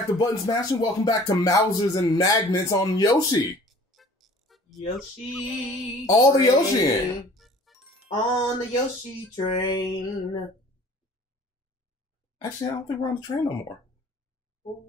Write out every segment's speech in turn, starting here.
Back to Button Smashing. Welcome back to Mousers and Magnets on Yoshi. Yoshi. All the Yoshi in. On the Yoshi train. Actually, I don't think we're on the train no more. Well,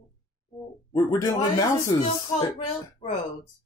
well, We're, we're dealing Why with is it mouses. still called railroads?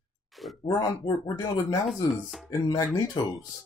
We're on. We're, we're dealing with mouses and magnetos.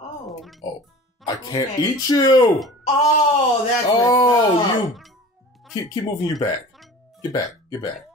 Oh. Oh, I can't Okay. eat you. Oh, that's Oh, you keep keep moving you back. Get back. Get back.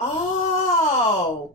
Oh.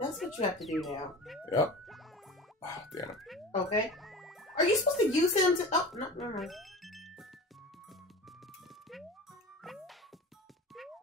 That's what you have to do now. Yep. Oh, damn it. Okay. Are you supposed to use him to? Oh, no, never mind.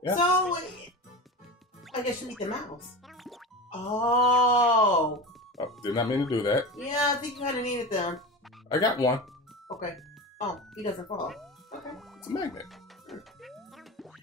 Yeah. So, I guess you need the mouse. Oh. Oh, did not mean to do that. Yeah, I think you kind of needed them. I got one. Okay. Oh, he doesn't fall. It's a magnet.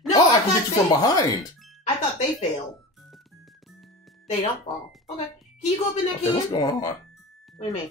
No, oh, I can get you from behind. I thought they failed. They don't fall. Okay. Can you go up in that Okay, can? what's going on? What do you mean?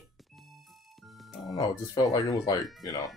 I don't know. It just felt like it was like you know.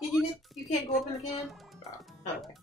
Can you get? You can't go up in the can. Nah. Oh, okay.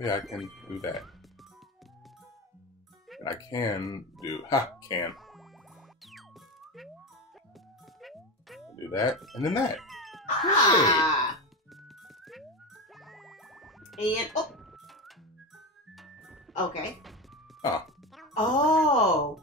Yeah, I can do that. I can do ha can. Do that and then that. Ah. And oh. Okay. Oh. Oh.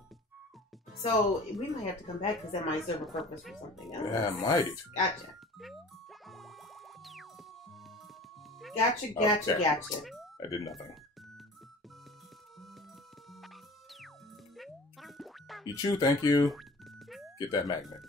So we might have to come back because that might serve a purpose for something else. Yeah, it might. Gotcha. Gotcha, gotcha, Okay. gotcha. I did nothing. You chew, thank you. Get that magnet.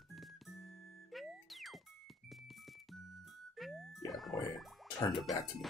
Yeah, go ahead. Turn your back to me.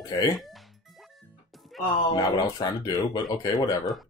Okay. Oh. Not what I was trying to do, but okay, whatever.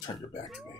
Turn your back to me.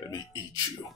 Let me eat you.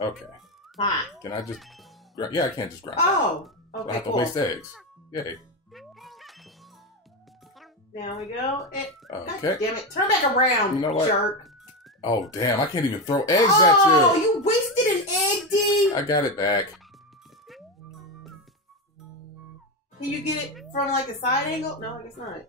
Okay. Fine. Can I just? Yeah, I can't just grind. Oh. I Okay, have to cool. waste eggs. Yay. There we go. It, God Okay. damn it. Turn back around, You know what? jerk. Oh, damn. I can't even throw eggs oh, at you. Oh, you wasted egg, got it back. Can you get it from like a side angle? No, I guess not.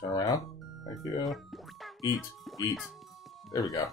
Turn around. Thank you. Eat. Eat. There we go.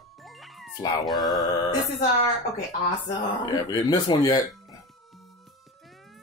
Flower. This is our okay, awesome. Yeah, we didn't miss one yet.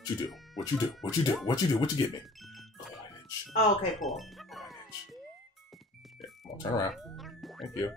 What you do? What you do? What you do? What you do? What you get me? Coinage. Oh, okay, cool. Coinage. Yeah, come on, turn around. Thank you.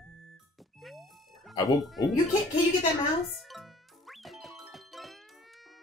I will. Ooh. You can can you get that mouse?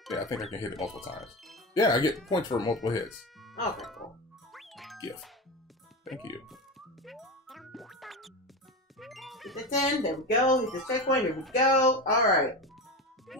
Yeah, I think I can hit it multiple times. Yeah, I get points for multiple hits. Okay, cool. Gift. Thank you. Hit the ten. There we go. Hit the checkpoint. There we go. All right.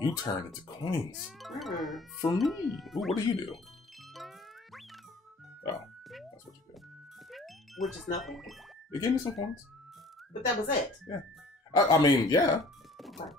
You turn into coins. Hmm. For me. Ooh, what do you do? Oh, that's what you do. Which is nothing. They gave me some coins. But that was it. I, I mean, yeah. Okay.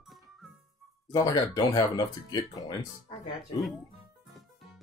It's not like I don't have enough to get coins. I got you. Ooh.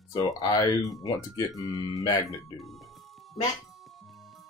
So I want to get Magnet Dude. Matt.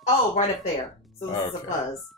Oh, right up there. So this is a buzz.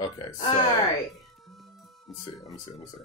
Okay, so All right. let's see. Let me see. Let me see.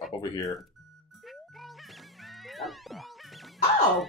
Up over here. Oh. Oh.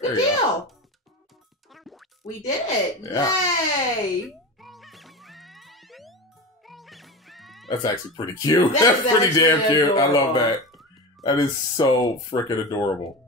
Good you go. We did it. Yeah. Yay. That's actually pretty cute. That That's pretty damn cute. I love that. That is so freaking adorable.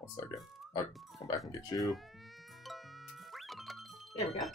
One second. I'll come back and get you. There we go.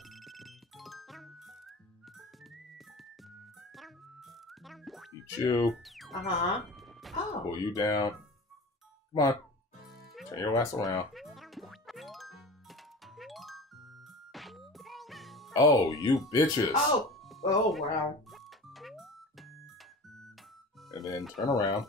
Eat you. Uh huh. Oh. Pull you down. Come on. Turn your ass around. Oh, you bitches. Oh. Oh wow. And then turn around.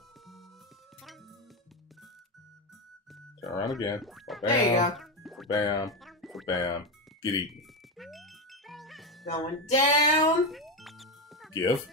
Turn around again. There you Bam. go. Bam. Bam. Get eaten. Going down. Give.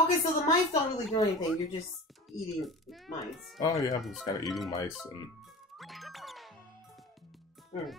Okay, so the mice don't really do anything. You're just eating mice. Oh yeah, I'm just kind of eating mice and. Mm.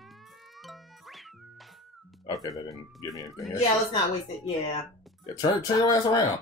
Okay, that didn't give me anything. Yeah, let's not waste it. Yeah. yeah turn, turn your ass around.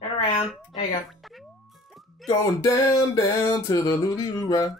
Turn around. There you go. Going down, down to the Lulirura.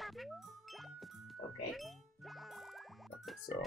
Okay. Okay, so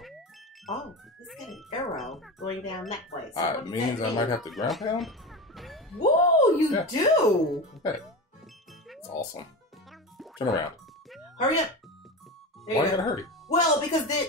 Oh, it's got an arrow going down that way. So uh, means that I might have to ground pound. Whoa, you Yeah. do! Okay. It's awesome. Turn around. Hurry up. There Why you you go. gotta hurry? Well, because they.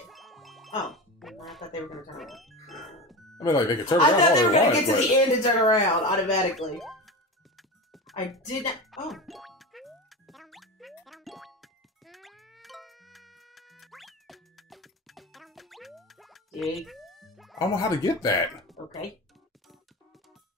Oh, I thought they were going to turn around. I mean, like they could turn around. I thought they were to get to the end and turn around automatically. I did not. Oh. Dig. I don't know how to get that. Okay.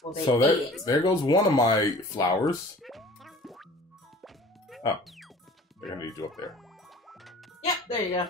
Well, they So there, it. there goes one of my flowers. Oh, they're gonna need you up there. Yep, there you go.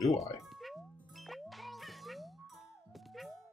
Do I?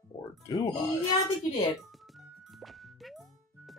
Or do I? Yeah, I think you did.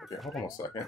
Okay, hold on a second.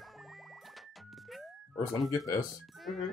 First, let me get this. Mm-hmm.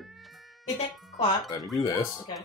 Hit that clock. Let me do this. Okay.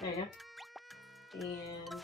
There you go. And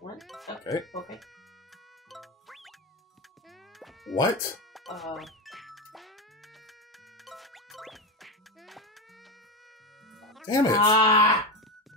one. Oh, Okay. Okay. What? Uh, Damn it! ah.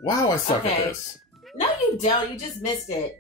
Wow, I suck at this. No, you don't. You just missed it.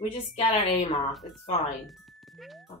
We just got our aim off. It's fine.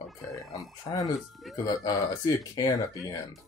Okay, I'm trying to because I, uh, I see a can at the end.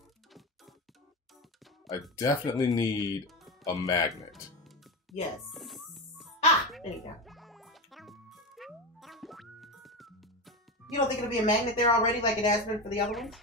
I definitely need a magnet. Yes. Ah, there you go. You don't think it'll be a magnet there already, like it has been for the other ones?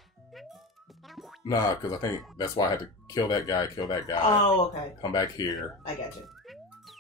Nah, because I think that's why I had to kill that guy, kill that guy, Oh, okay. come back here, I got you.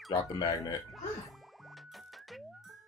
drop the magnet, Ah.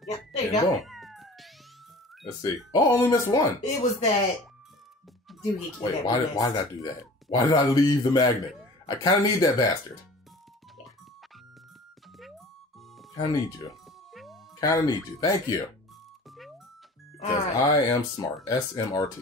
Yeah, there you and go. boom. Let's see. Oh, only missed one. It was that doohickey Wait, that why did why did I do that? Why did I leave the magnet? I kind of need that bastard. Yeah. Kind of need you. Kind of need you. Thank you. Because Alright. I am smart. S M R T.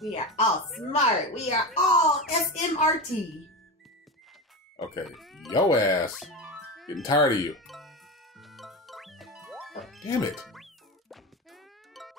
We are all smart. We are all SMRT. Okay, yo ass. Getting tired of you. Damn it.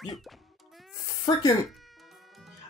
You freaking.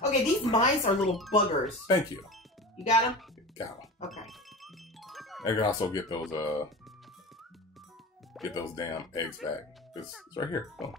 Okay, these mice are little buggers. Thank you. You got them? Got them. Okay. I can also get those uh get those damn eggs back. It's, it's right here. Oh,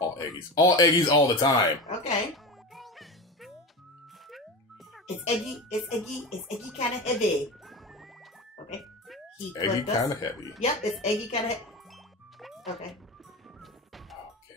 all eggies. All eggies all the time. Okay. It's eggy. It's eggy. It's eggy kind of heavy. Okay. He Eggy kind of heavy. Yep, it's eggy kind of. Okay.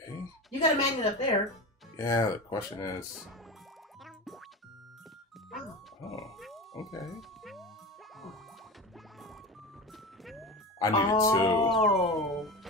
Okay. You got a magnet up there. Yeah, the question is Oh. oh, okay. I needed oh. two.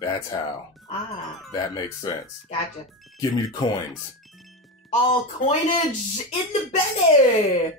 That's how. Ah, That makes sense. gotcha. Give me the coins. All coinage in the belly.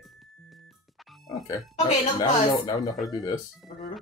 Okay. Okay, now, now we know now we know how to do this. Mhm.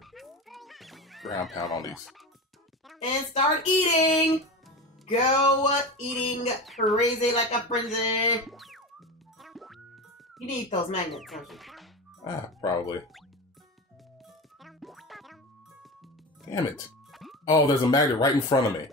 Ground pound on these. And start eating. Go eating crazy like a frenzy. You need those magnets, don't you? Ah, probably. Damn it. Oh, there's a magnet right in front of me.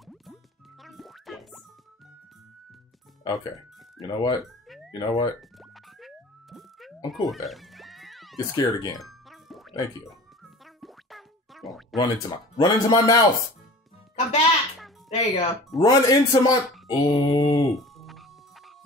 Yes. Okay. You know what? You know what? I'm cool with that. Get scared again. Thank you. Come. Run into my run into my mouth! Come back. There you go. Run into my Oh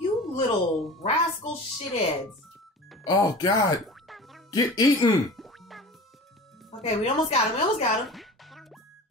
You little rascal shitheads. Oh god. Get eaten! Okay, we almost got him. We almost got him.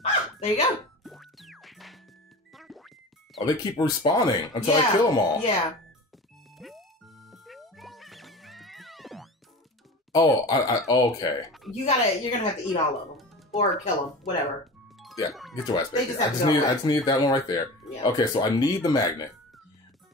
Ah, there you go. Oh, they keep respawning until I kill them all. Yeah. Oh, I, I oh, okay. You gotta. You're gonna have to eat all of them or kill them. Whatever. Yeah, get your ass back They there. just I have to just need away. I just need that one right there. Yeah. Okay, so I need the magnet.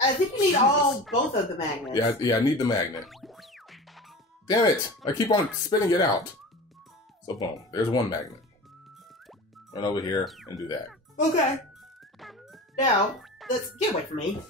I think you need all both of the magnets. Yeah, yeah, I need the magnet. Damn it! I keep on spinning it out. So boom, there's one magnet. run over here and do that. Okay. Now, let's get away from me.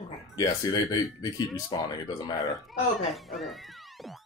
Okay. Yeah, see, they, they, they keep respawning. It doesn't matter. Oh, okay, okay.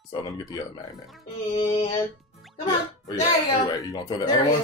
So let me get the other magnet. And come Yeah. on. Where There at? you go. Where at? You gonna throw that There other one?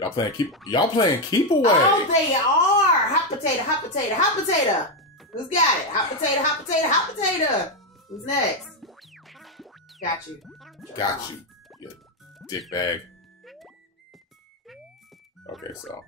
Y'all playing keep y'all playing keep away. Oh, they are! Hot potato, hot potato, hot potato. Who's got it? Hot potato, hot potato, hot potato. Who's next? Got you. Got you, you dick bag. Okay, so.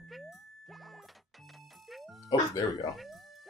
Oh, ah. there we go.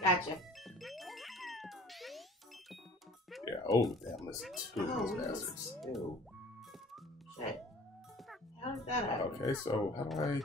Gotcha. Yeah. Oh, damn, there's two of Oh, we bastards. Shit. How did that happen? Okay, so how do I?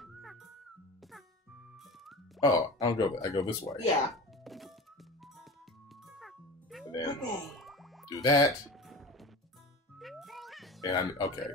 Oh, I don't go. I go this way, Yeah. and then Okay. do that. And I okay.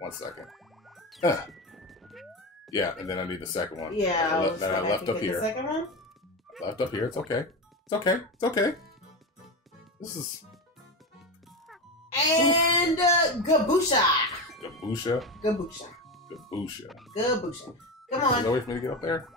One second. Huh. Yeah, and then I need the second one. Yeah. I, I le- that I left up here. The second one? Left up here. It's okay. It's okay. It's okay. This is And uh, Gabusha. Gabusha. Gabusha. Gabusha. Gabusha. Come Is on. there a way for me to get up there?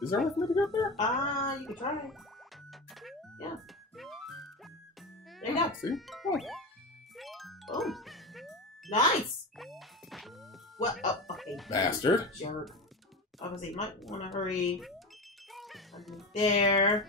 Is there a way for me to get up there? Ah, you can try. Yeah. There you go. See? Oh, Boom. Nice. What? Oh, okay. bastard. Jerk. Obviously, might want to hurry. There.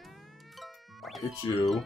Hit you.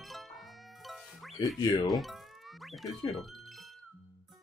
Hit you. I hit you.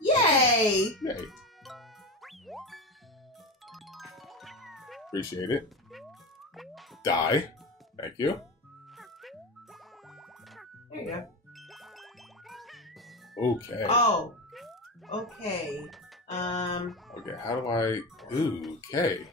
Yay! Yay. Appreciate it. Die. Thank you. There you go. Okay. Oh. Okay. Um. Okay, how do I... Okay.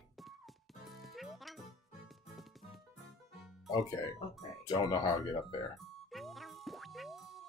Okay. Okay. Don't know how to get up there.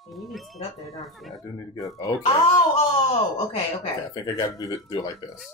You need to get up there, don't Yeah, you? I do need to get up. Okay. Oh. Oh. Okay. Okay, Okay. I think I gotta do, the, do it like this.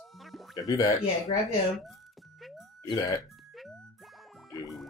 Gotta do that. Yeah. Grab him. Do that. Do...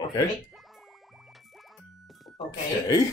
Okay. Okay. Okay.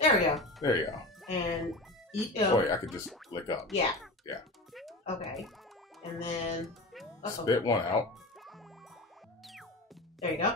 There we go. There you go. And eat him. Boy, I could just lick up. Yeah. Yeah. Okay. And then. Uh-oh. Spit one out. There you go.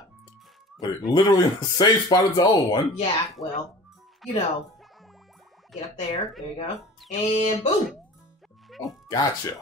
Put it literally in the same spot as the old one. Yeah, well, you know. Get up there. There you go. And boom. Oh, gotcha.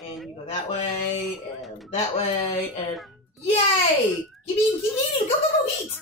And you go that way, and that way, and yay! Keep eating, keep eating! Go, go, go, eat!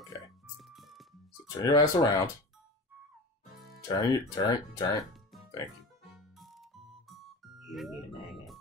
Okay. So turn your ass around. Turn turn turn. Thank you. You need a magnet.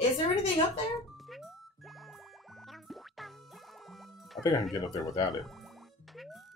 Is there anything up there? I think I can get up there without it.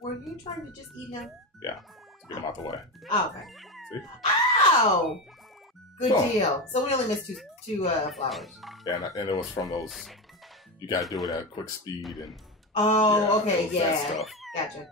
Were you trying to just eat him? To get him out the way. Oh, okay. See? Ow! Good Oh. deal. So we only missed two, two uh, flowers. Yeah, and, and it was from those. You gotta do it at quick speed and. Oh, yeah, okay, yeah. Stuff. Gotcha.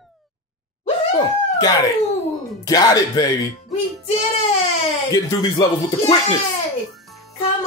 Oh, got it. it! Got it, baby. We did it! Getting through these levels with the quickness.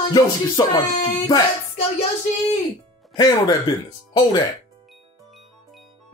On, Yoshi, Yoshi, you suck my back. Let's go, Yoshi! Handle that business. Hold that.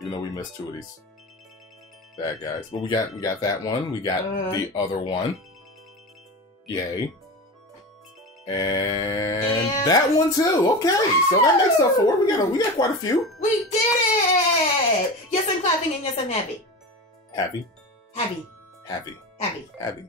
Even though we missed two of these bad guys, but we got we got that one. We got Uh. the other one. Yay. And, And- that one too. Okay, so that makes up for it. We got a, we got quite a few. We did it! Yes, I'm clapping and yes, I'm happy. Happy, Happy. happy, Happy. happy,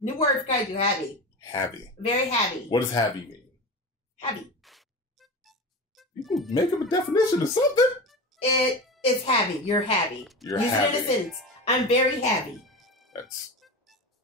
New word for kaiju, happy. Happy. Very happy. What does happy mean? Happy. You can make up a definition of something. It it's happy. You're happy. You're Use happy. it in a sentence. I'm very happy. That's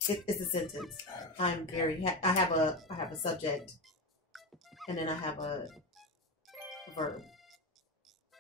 It, it's a sentence. I'm very. Ha- I have a. I have a subject, and then I have a verb.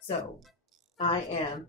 So, I am.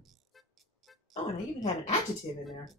Oh, and I even have an adjective in there.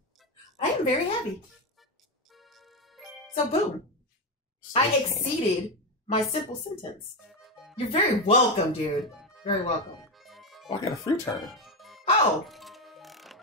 I am very happy. So, boom! I exceeded my simple sentence. You're very welcome, dude. Very welcome. Oh, I got a free turn. Oh,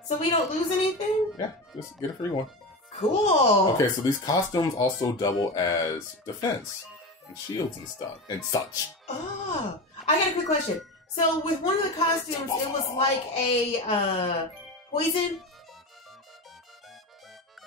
so we don't lose anything? Yeah, just get a free one. Cool. Okay, so these costumes also double as defense and shields and stuff and such. Oh, I got a quick question. So with one of the costumes, it was like a uh, poison.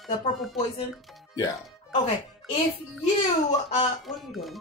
the purple poison. Yeah, Okay, if you uh, what are you doing?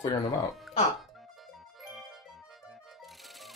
clearing them out. Oh,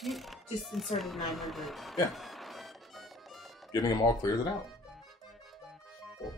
you just inserted nine hundred. Yeah. Getting them all clears it out.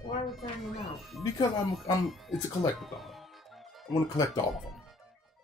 Why are we clearing them out? Because I'm, I'm. It's a collectathon. I want to collect all of them.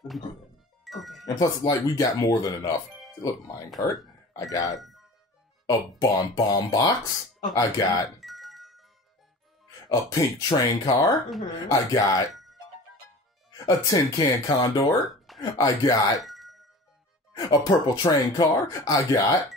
Let me do that. Okay. And plus, like, we got more than enough. Look, minecart. I got a bomb bomb box. okay. I got a pink train car. Mhm. I got a tin can condor. I got a purple train car. I got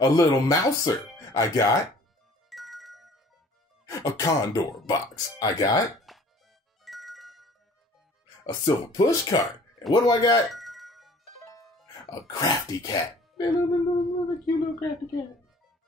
a little mouser. I got a condor box. I got a silver push cart. And what do I got? A crafty cat. Little, little, little, cute little crafty cat.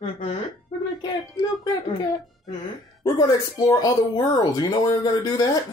Mhm. Look at that cat, little crafty Mm. cat. Mm-hmm. We're going to explore other worlds. You know where we're going to do that?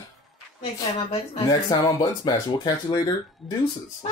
Next time, I bet. Next time on Button Smash. We'll catch you later. Deuces. Bye.